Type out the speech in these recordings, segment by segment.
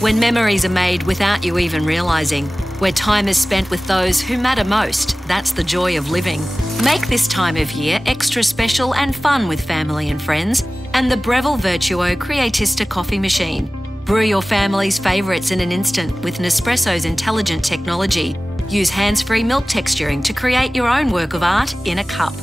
When memories are made without you even realising, where time is spent with those who matter most, that's the joy of living. Make this time of year extra special and fun with family and friends and the Breville Vertuo Creatista coffee machine. Brew your family's favourites in an instant with Nespresso's intelligent technology. Use hands free milk texturing to create your own work of art in a cup.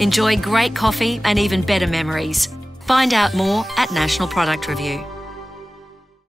Enjoy great coffee and even better memories. Find out more at National Product Review.